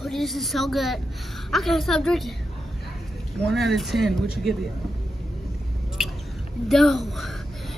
Oh, this is so good. I can't stop drinking. One out of ten. What you give it? No,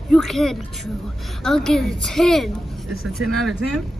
you can't be true. I'll give it a 10. It's a ten out of ten.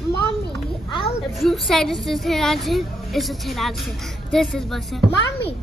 Mommy, I'll. If you say this is 10 out of 10, it's a 10 out of 10. This is my 10. Mommy,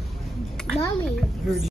mommy.